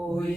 Ой,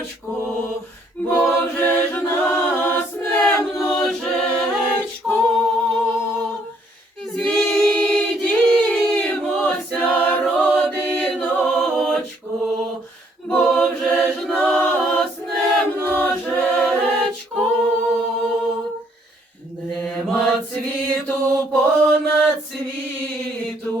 світу понад світу,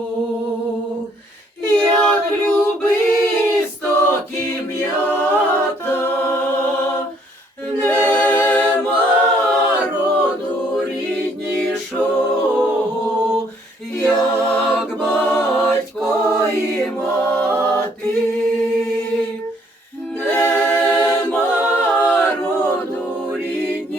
як любистокі м'ята, нема роду ріднішого.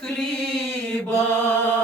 хліба.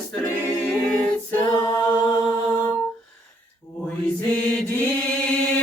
сестриця, ой, зійдімося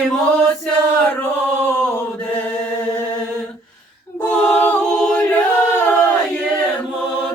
роден, бо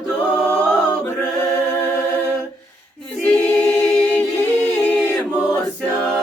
добре, зійдімося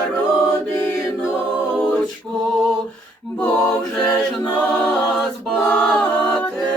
родиночко, бо ж нас батечко.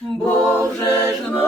Боже ж.